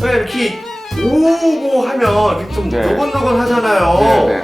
왜 이렇게 오고 하면 이렇게 좀 네. 노곤노곤 하잖아요. 네, 네.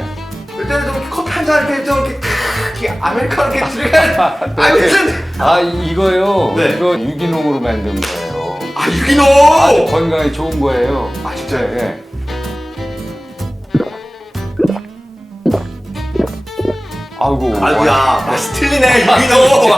그때는 좀 이렇게 커피 한잔 이렇게 좀 이렇게 탁 이렇게 아메리카노 이렇게 들어가. 아 무슨 아 이거요. 네. 이거 유기농으로 만든 거예요. 아 유기농. 아주 건강에 좋은 거예요. 아 진짜요? 네. 아이고. 아이고야 맛이 틀리네 유기농.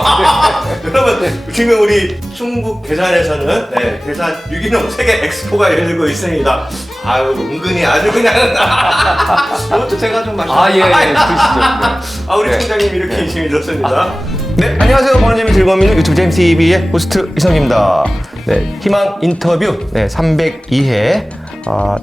여러분 지금 우리 충북 괴산에서는 네, 괴산 유기농 세계 엑스포가 열리고 있습니다. 아유 은근히 아주 그냥. 이것도 제가 좀 마셔 아, 예, 예, 드시죠. 아 우리 네. 총장님 이렇게 네. 힘이 좋습니다. 네. 안녕하세요. 보는 재미 즐거운 민족 유튜브 제임스 TV의 호스트 이성입니다. 네 희망 인터뷰 네 302회 아,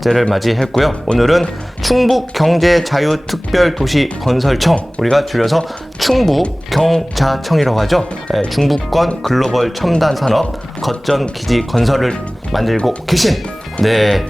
때를 맞이했고요. 오늘은 충북 경제자유특별도시 건설청 우리가 줄여서 충북 경자청이라고 하죠. 예, 중부권 글로벌 첨단 산업 거점 기지 건설을 만들고 계신 네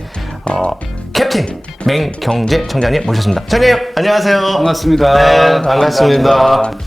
어, 캡틴 맹경제 청장님 모셨습니다. 청장님 안녕하세요. 반갑습니다. 네, 반갑습니다. 감사합니다.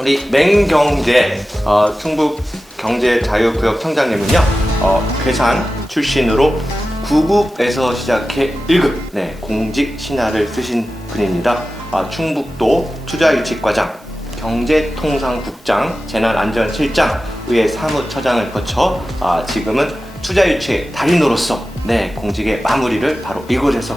우리 맹경제 어, 충북 경제자유구역 청장님은요 어, 괴산 출신으로 9급에서 시작해 1급 네, 공직 신화를 쓰신 분입니다. 아, 충북도 투자유치과장, 경제통상국장, 재난안전실장, 의회 사무처장을 거쳐 아, 지금은 투자유치의 달인으로서 네, 공직의 마무리를 바로 이곳에서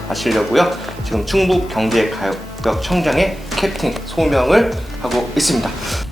하시려고요. 지금 충북경제가역구역 청장의 캡틴 소명을 하고 있습니다.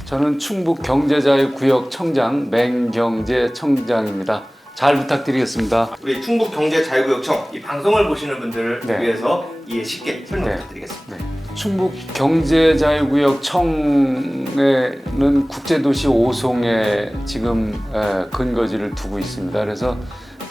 저는 충북 경제자유구역 청장 맹경제 청장입니다. 잘 부탁드리겠습니다. 우리 충북 경제 자유구역청 이 방송을 보시는 분들을 네. 위해서 이해 쉽게 설명 네. 부탁드리겠습니다. 네. 충북 경제자유구역 청에는 국제도시 오송에 지금 에, 근거지를 두고 있습니다. 그래서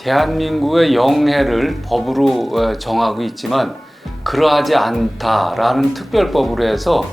대한민국의 영해를 법으로 에, 정하고 있지만 그러하지 않다라는 특별법으로 해서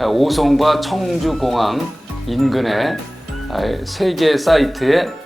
에, 오송과 청주공항 인근에 세개 사이트에 아,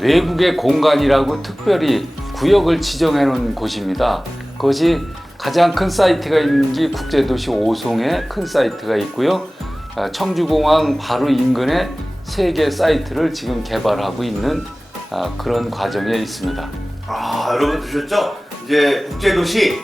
외국의 공간이라고 특별히 구역을 지정해 놓은 곳입니다. 그것이 가장 큰 사이트가 있는 게 국제도시 오송에 큰 사이트가 있고요. 아, 청주공항 바로 인근에 세 개 사이트를 지금 개발하고 있는 아, 그런 과정에 있습니다. 아 여러분 들으셨죠? 이제 국제도시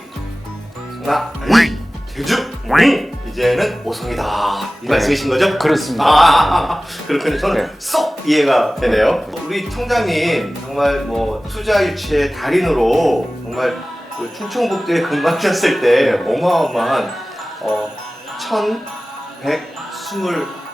하나, 음, 이제는 오송이다 이 네. 말씀이신 거죠? 그렇습니다. 아, 그렇군요. 저는 네. 쏙 이해가 되네요. 우리 청장님 정말 뭐 투자 유치의 달인으로 정말 그 충청북도에 근무하셨을 때 어마어마한 어,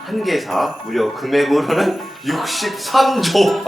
1,121개사 무려 금액으로는 63조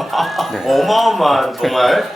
네. 어마어마한 정말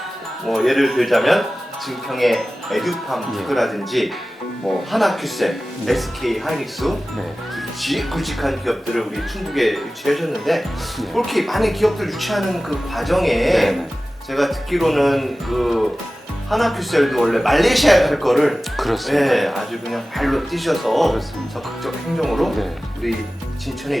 뭐 예를 들자면 증평의 에듀팜 예. 테크라든지 뭐 하나큐셀, SK 하이닉스 네. 굵직굵직한 기업들을 우리 충북에 유치해줬는데 네. 그렇게 많은 기업들 유치하는 그 과정에 네. 제가 듣기로는 그 하나큐셀도 원래 말레이시아에 갈 거를 그렇습니다. 네, 아주 그냥 발로 뛰셔서 그렇습니다. 적극적 행정으로 네. 우리 진천에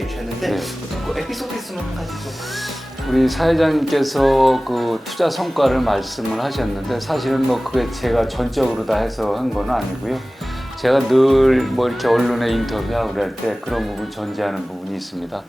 유치했는데 네. 어떤 그 에피소드 있으면 한 가지 좀 우리 사회자님께서 그 투자 성과를 말씀을 하셨는데 사실은 뭐 그게 제가 전적으로 다 해서 한 건 아니고요. 제가 늘 뭐 이렇게 언론에 인터뷰하고 그럴 때 그런 부분 전제하는 부분이 있습니다.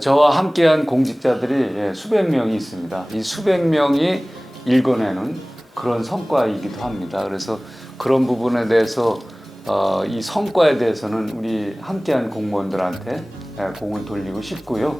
저와 함께한 공직자들이 예, 수백 명이 있습니다. 이 수백 명이 일궈내는 그런 성과이기도 합니다. 그래서 그런 부분에 대해서 어, 이 성과에 대해서는 우리 함께한 공무원들한테 예, 공을 돌리고 싶고요.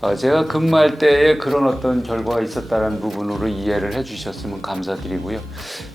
어, 제가 근무할 때에 그런 어떤 결과가 있었다는 부분으로 이해를 해주셨으면 감사드리고요.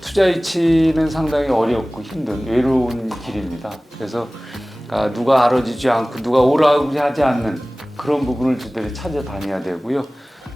투자 유치는 상당히 어렵고 힘든 외로운 길입니다. 그래서 아, 누가 알아주지 않고 누가 오라고 하지 않는 그런 부분을 저들이 찾아다녀야 되고요.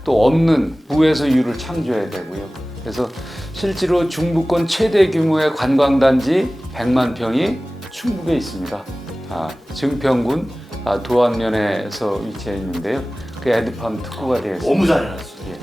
또 없는 부에서 유를 창조해야 되고요. 그래서 실제로 중부권 최대 규모의 관광단지 100만 평이 충북에 있습니다. 아, 증평군 아, 도안면에서 위치해 있는데요. 그 에드팜 특구가 되겠습니다. 너무 잘 해놨어요. 예.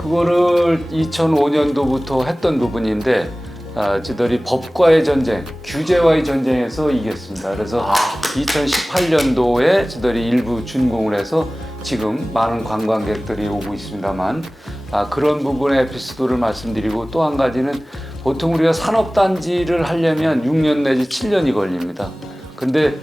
그거를 2005년도부터 했던 부분인데 아, 저들이 법과의 전쟁, 규제와의 전쟁에서 이겼습니다. 그래서 아. 2018년도에 저들이 일부 준공을 해서 지금 많은 관광객들이 오고 있습니다만 아, 그런 부분의 에피소드를 말씀드리고 또 한 가지는 보통 우리가 산업단지를 하려면 6년 내지 7년이 걸립니다. 근데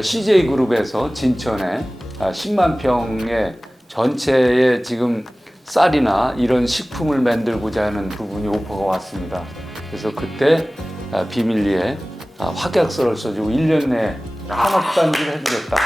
CJ 그룹에서 진천에 아, 10만 평의 전체의 지금 쌀이나 이런 식품을 만들고자 하는 부분이 오퍼가 왔습니다. 그래서 그때 아, 비밀리에 아, 확약서를 써주고 1년 내에 산업단지를 해주겠다.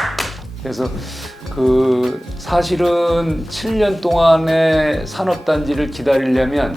그래서 그 사실은 7년 동안의 산업단지를 기다리려면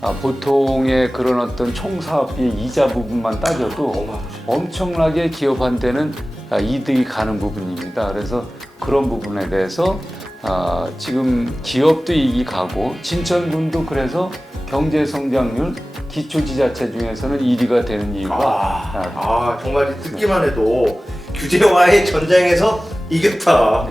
아, 보통의 그런 어떤 총사업비 이자 부분만 따져도 엄청나게 기업한테는 아, 이득이 가는 부분입니다. 그래서 그런 부분에 대해서 아, 지금 기업도 이익이 가고 진천군도 그래서 경제 성장률 기초 지자체 중에서는 1위가 되는 이유가 아, 아, 아 정말 듣기만 해도 규제와의 전쟁에서 이겼다.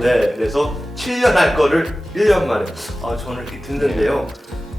네, 그래서 7년 할 거를 1년 만에. 아, 저는 이렇게 듣는데요.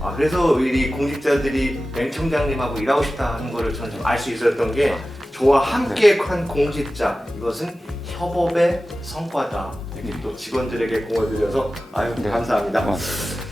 아, 그래서 우리 공직자들이 맹청장님하고 일하고 싶다 하는 거를 저는 좀 알 수 있었던 게 저와 함께 한 공직자 이것은 협업의 성과다. 이렇게 또 직원들에게 공을 들여서 아유 네. 감사합니다.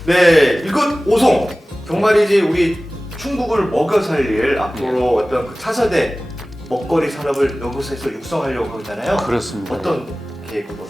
네, 이것 오송 정말이지 우리 충북을 먹여 살릴 앞으로 어떤 그 차세대 먹거리 산업을 여기서 육성하려고 하잖아요. 그렇습니다. 어떤 계획으로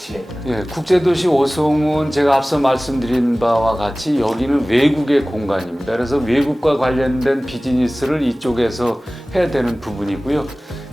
진행? 예, 국제도시 오송은 제가 앞서 말씀드린 바와 같이 여기는 외국의 공간입니다. 그래서 외국과 관련된 비즈니스를 이쪽에서 해야 되는 부분이고요.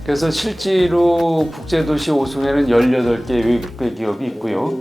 그래서 실제로 국제도시 오송에는 18개 외국계 기업이 있고요.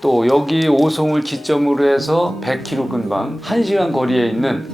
또 여기 오송을 기점으로 해서 100km 근방 1시간 거리에 있는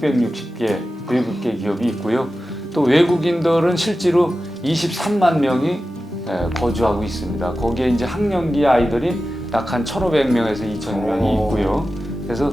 660개 외국계 기업이 있고요. 또 외국인들은 실제로 23만 명이 예, 거주하고 있습니다. 거기에 이제 학령기 아이들이 약 한 1,500명에서 2,000명이 있고요. 그래서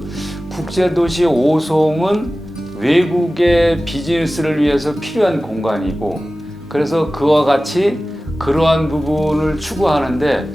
국제도시 오송은 외국의 비즈니스를 위해서 필요한 공간이고 그래서 그와 같이 그러한 부분을 추구하는데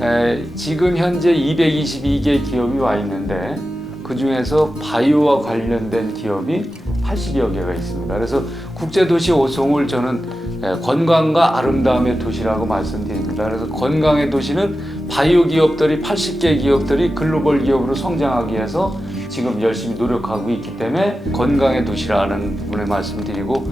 에, 지금 현재 222개 기업이 와 있는데 그 중에서 바이오와 관련된 기업이 80여 개가 있습니다. 그래서 국제도시 오송을 저는 에, 건강과 아름다움의 도시라고 말씀드립니다. 그래서 건강의 도시는 바이오 기업들이 80개 기업들이 글로벌 기업으로 성장하기 위해서 지금 열심히 노력하고 있기 때문에 건강의 도시라는 부분에 말씀드리고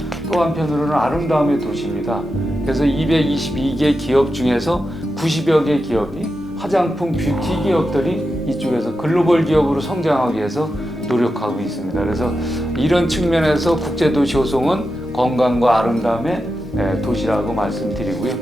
또 한편으로는 아름다움의 도시입니다. 그래서 222개 기업 중에서 90여 개 기업이 화장품 뷰티 기업들이 이쪽에서 글로벌 기업으로 성장하기 위해서 노력하고 있습니다. 그래서 이런 측면에서 국제도시 호송은 건강과 아름다움의 에, 도시라고 말씀드리고요.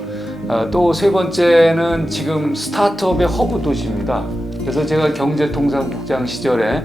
아, 또세 번째는 지금 스타트업의 허브 도시입니다. 그래서 제가 경제통상국장 시절에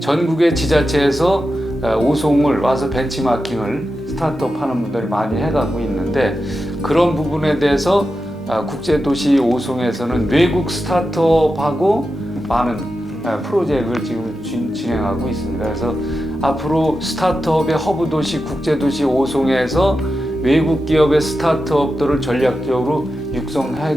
전국의 지자체에서 에, 오송을 와서 벤치마킹을 스타트업 하는 분들이 많이 해가고 있는데 그런 부분에 대해서 아, 국제도시 오송에서는 외국 스타트업하고 많은 아, 프로젝트를 지금 진- 진행하고 있습니다. 그래서 앞으로 스타트업의 허브 도시 국제 도시 오송에서 외국 기업의 스타트업들을 전략적으로 육성해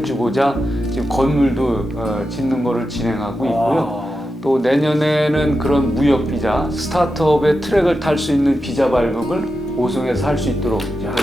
주고자 지금 건물도 어, 짓는 것을 진행하고 있고요. 또 내년에는 그런 무역 비자, 스타트업의 트랙을 탈 수 있는 비자 발급을 오송에서 할 수 있도록 저는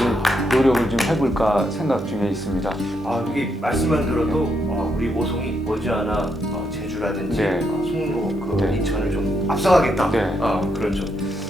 노력을 좀 해볼까 생각 중에 있습니다. 아 여기 말씀만 들어도 어, 우리 오송이 머지않아 어, 제주라든지 네. 어, 송도 그 네. 인천을 좀 앞서가겠다. 네. 아 그렇죠.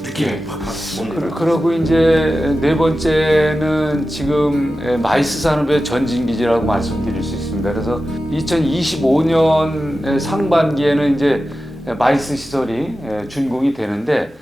느낌이 네. 팍팍 그, 옵니다. 그 러고 이제 네 번째는 지금 에, 마이스 산업의 전진 기지라고 말씀드릴 수 있습니다. 그래서 2025년 상반기에는 이제 마이스 시설이 에, 준공이 되는데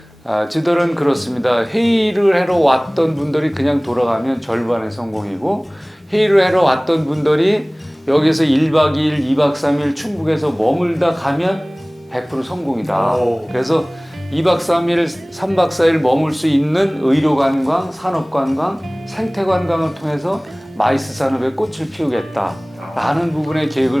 아, 저들은 그렇습니다. 회의를 하러 왔던 분들이 그냥 돌아가면 절반의 성공이고 회의를 하러 왔던 분들이 여기서 1박 2일, 2박 3일 충북에서 머물다 가면 100% 성공이다. 오. 그래서 2박 3일, 3박 4일 머물 수 있는 의료 관광, 산업 관광, 생태 관광을 통해서 마이스 산업에 꽃을 피우겠다. 라는 부분의 계획을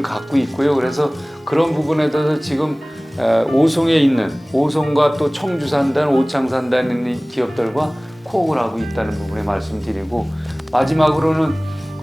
갖고 있고요. 그래서 그런 부분에 대해서 지금 에, 오송에 있는 오송과 또 청주산단, 오창산단에 있는 기업들과 코업을 하고 있다는 부분에 말씀드리고 마지막으로는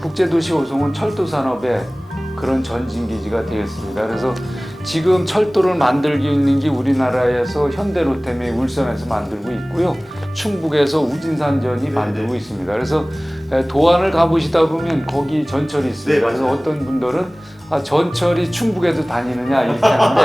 국제도시 오송은 철도 산업의 그런 전진 기지가 되었습니다. 그래서 지금 철도를 만들고 있는 게 우리나라에서 현대로템이 울산에서 만들고 있고요. 충북에서 우진산전이 네네. 만들고 있습니다. 그래서 에, 도안을 가보시다 보면 거기 전철이 있습니다. 네, 그래서. 어떤 분들은 아, 전철이 충북에도 다니느냐 이렇게 하는데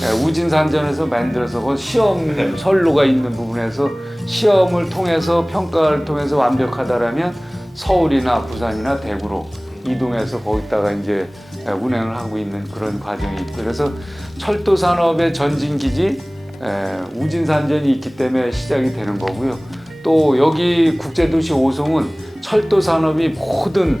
에, 우진산전에서 만들어서 그 시험 선로가 있는 부분에서 시험을 통해서 평가를 통해서 완벽하다라면 서울이나 부산이나 대구로 이동해서 거기다가 이제 에, 운행을 하고 있는 그런 과정이 있고 그래서 철도 산업의 전진 기지 에, 우진산전이 있기 때문에 시작이 되는 거고요. 또 여기 국제도시 오송은 철도 산업이 모든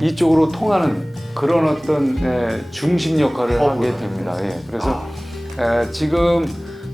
이쪽으로 통하는 그런 어떤 에, 중심 역할을 하게 허브를. 됩니다. 예. 그래서 아, 에, 지금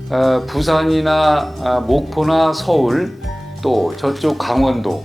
어, 부산이나 아, 목포나 서울 또 저쪽 강원도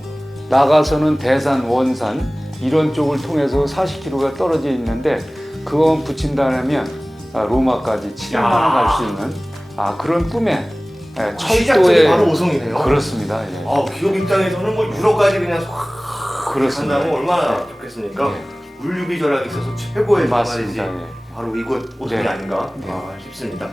나가서는 대산, 원산 이런 쪽을 통해서 40km가 떨어져 있는데 그건 붙인다면 아, 로마까지 7만 야. 갈수 있는 아, 그런 꿈에 에, 시작점이 철도에 바로 오송이네요. 그렇습니다. 예. 아, 기업 입장에서는 뭐 유럽까지 그냥 확 그렇습니다. 간다면 얼마나 네. 좋겠습니까? 네. 물류비 절약이 있어서 최고의 맞습니다. 정말이지. 예. 바로 이곳 오송이 네. 아닌가 네. 아, 싶습니다.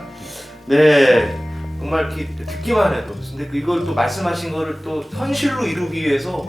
네, 정말 듣기만 해도 근데 그 이걸 또 말씀하신 거를 또 현실로 이루기 위해서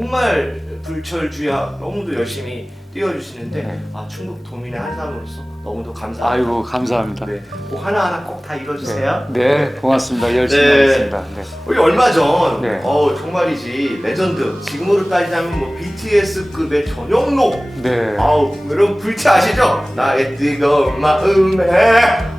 정말 불철주야 너무도 열심히 뛰어주시는데 네. 아 충북 도민의 한 사람으로서 너무도 감사합니다. 아이고 감사합니다. 네, 꼭 하나하나 꼭 다 이뤄주세요. 네, 고맙습니다. 열심히 네. 하겠습니다. 네. 우리 얼마 전, 네. 어 정말이지 레전드. 지금으로 따지자면 뭐 BTS급의 전용록. 네. 아우 여러분 불치 아시죠? 나의 뜨거운 마음에.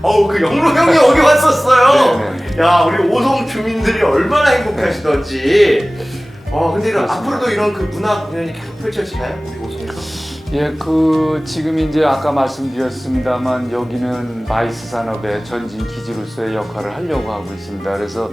어우 그 영록 형이 여기 왔었어요. 네, 야 우리 오송 주민들이 얼마나 행복하시던지. 어 근데 이런 그렇습니다. 앞으로도 이런 그 문화 공연이 계속 펼쳐지나요? 우리 오송에서? 예, 그 지금 이제 아까 말씀드렸습니다만 여기는 마이스 산업의 전진 기지로서의 역할을 하려고 하고 있습니다. 그래서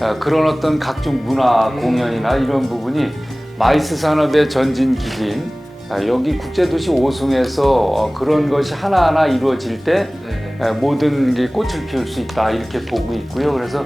아, 그런 어떤 각종 문화 음. 공연이나 이런 부분이 마이스 산업의 전진 기지인 아, 여기 국제도시 오송에서 어, 그런 것이 하나하나 이루어질 때 네. 에, 모든 게 꽃을 피울 수 있다 이렇게 보고 있고요. 그래서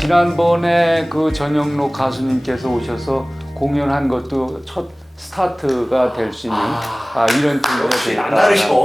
지난번에 그 전영록 가수님께서 오셔서 공연한 것도 첫 스타트가 될 수 있는 아, 이런 기회가 역시 되겠다. 남다르셔.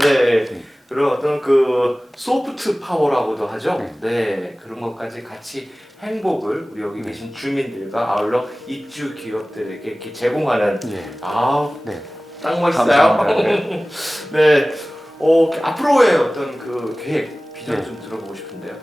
네. 네. 그런 어떤 그 소프트 파워라고도 하죠. 네. 네. 그런 것까지 같이 행복을 우리 여기 네. 계신 주민들과 아울러 입주 기업들에게 이렇게 제공하는 예. 아우 네. 딱 멋있어요. 감사합니다. 네. 네. 어, 앞으로의 어떤 그 계획 비전 네. 좀 들어보고 싶은데요.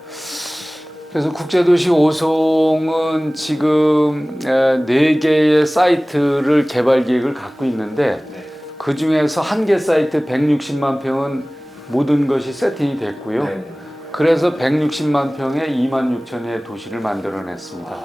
그래서 국제도시 오송은 지금 에, 네 개의 사이트를 개발 계획을 갖고 있는데 네. 그 중에서 한 개 사이트 160만 평은 모든 것이 세팅이 됐고요. 네. 그래서 160만 평의 2만 6천의 도시를 만들어냈습니다.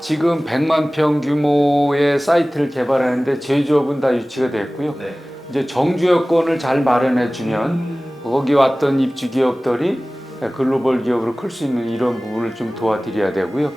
지금 100만 평 규모의 사이트를 개발하는데 제조업은 다 유치가 됐고요. 네. 이제 정주 여건을 잘 마련해 주면 음. 거기 왔던 입주 기업들이 글로벌 기업으로 클 수 있는 이런 부분을 좀 도와드려야 되고요.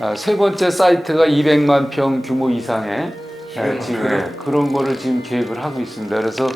아, 세 번째 사이트가 200만 평 규모 이상의 에, 200만 지금? 예, 그런 거를 지금 계획을 하고 있습니다. 그래서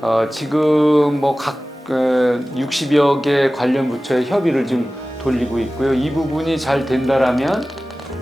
어, 지금 뭐각 60여 개 관련 부처의 협의를 지금 돌리고 있고요. 이 부분이 잘 된다라면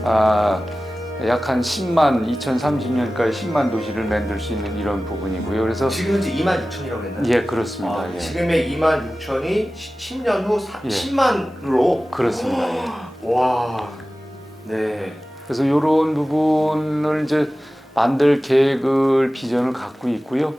아, 약 한 10만 2030년까지 10만 도시를 만들 수 있는 이런 부분이고요. 그래서 지금 현재 2만 6천이라고 했나요? 예 그렇습니다. 아, 예. 지금의 2만 6천이 10년 후 사, 예. 10만으로 그렇습니다. 예. 와. 네. 그래서 이런 부분을 이제 만들 계획을 비전을 갖고 있고요.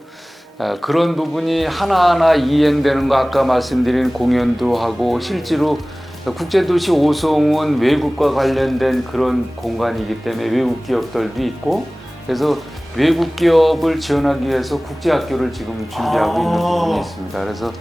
아, 그런 부분이 하나하나 이행되는 거 아까 말씀드린 공연도 하고 실제로 국제도시 오송은 외국과 관련된 그런 공간이기 때문에 외국 기업들도 있고 그래서 외국 기업을 지원하기 위해서 국제학교를 지금 준비하고 있는 아. 부분이 있습니다. 그래서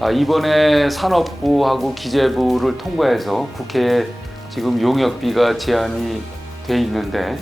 아, 이번에 산업부하고 기재부를 통과해서 국회에 지금 용역비가 제한이 돼 있는데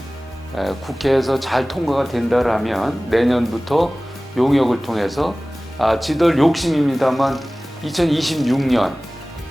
에, 국회에서 잘 통과가 된다라면 내년부터 용역을 통해서 아, 지들 욕심입니다만 2026년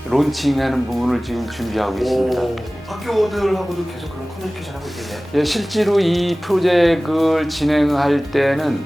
론칭하는 부분을 지금 준비하고 있습니다. 오, 학교들하고도 계속 그런 커뮤니케이션 하고 있겠네요. 예, 실제로 이 프로젝트를 진행할 때는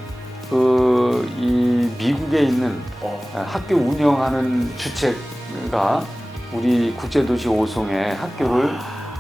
그 이 미국에 있는 어. 아, 학교 운영하는 주체가 우리 국제도시 오송에 학교를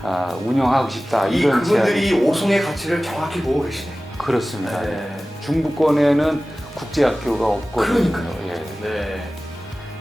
아, 운영하고 싶다 이 이런 제안이 그분들이 오송의 가치를 정확히 보고 계시네. 그렇습니다. 네. 중부권에는 국제학교가 없거든요. 그러니까요. 예. 네.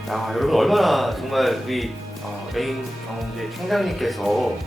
야, 여러분 얼마나 정말 우리 어, 메인 경제 총장님께서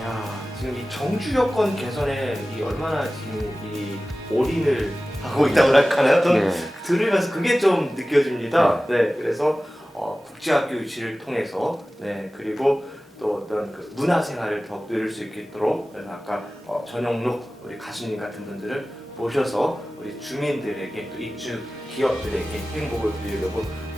야, 지금 이 정주 여건 개선에 이 얼마나 지금 이 올인을 하고 있다고 할까요? 저는 네. 들으면서 그게 좀 느껴집니다. 네, 그래서 어, 국제학교 유치를 통해서 네 그리고 또 어떤 그 문화 생활을 더 누릴 수 있도록 그래서 아까 어, 전영록 우리 가수님 같은 분들을 모셔서 우리 주민들에게 또 입주 기업들에게 행복을 빌려고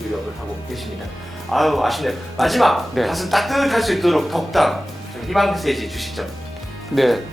노력을 하고 계십니다. 아유 아쉽네요. 마지막 네. 가슴 따뜻할 수 있도록 덕담 좀 희망 메시지 주시죠. 네.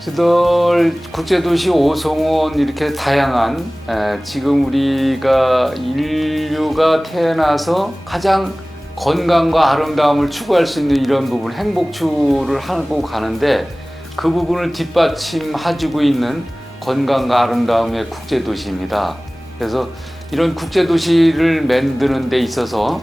스덜 국제도시 오송은 이렇게 다양한 에, 지금 우리가 인류가 태어나서 가장 건강과 아름다움을 추구할 수 있는 이런 부분 행복추를 하고 가는데 그 부분을 뒷받침해주고 있는 건강과 아름다움의 국제도시입니다. 그래서 이런 국제도시를 만드는 데 있어서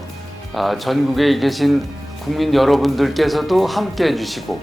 아, 전국에 계신 국민 여러분들께서도 함께 해주시고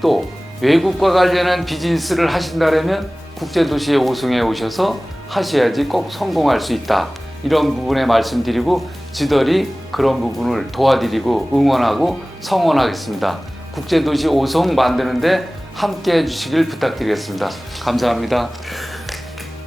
또 외국과 관련한 비즈니스를 하신다면 국제도시의 오송에 오셔서 하셔야지 꼭 성공할 수 있다. 이런 부분에 말씀드리고 지더리 그런 부분을 도와드리고 응원하고 성원하겠습니다. 국제도시 오송 만드는데 함께 해주시길 부탁드리겠습니다. 감사합니다.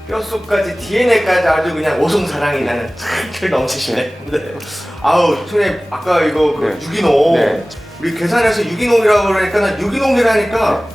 뼛속까지 DNA까지 아주 그냥 오송사랑이 나는 잘 넘치시네. 네. 아우 손님 아까 이거 그 네. 유기농 네. 우리 계산해서 유기농이라고 그러니까 난 유기농이라니까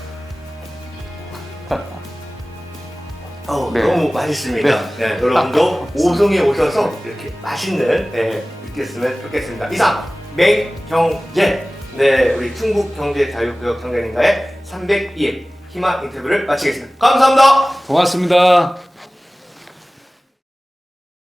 어우, 네. 너무 맛있습니다. 네. 여러분도 오송에 오셔서 이렇게 맛있는 네, 느꼈으면 좋겠습니다. 이상 맹경제 네 우리 충북 경제 자유구역 경제인가의 302회 희망 인터뷰를 마치겠습니다. 감사합니다. 고맙습니다.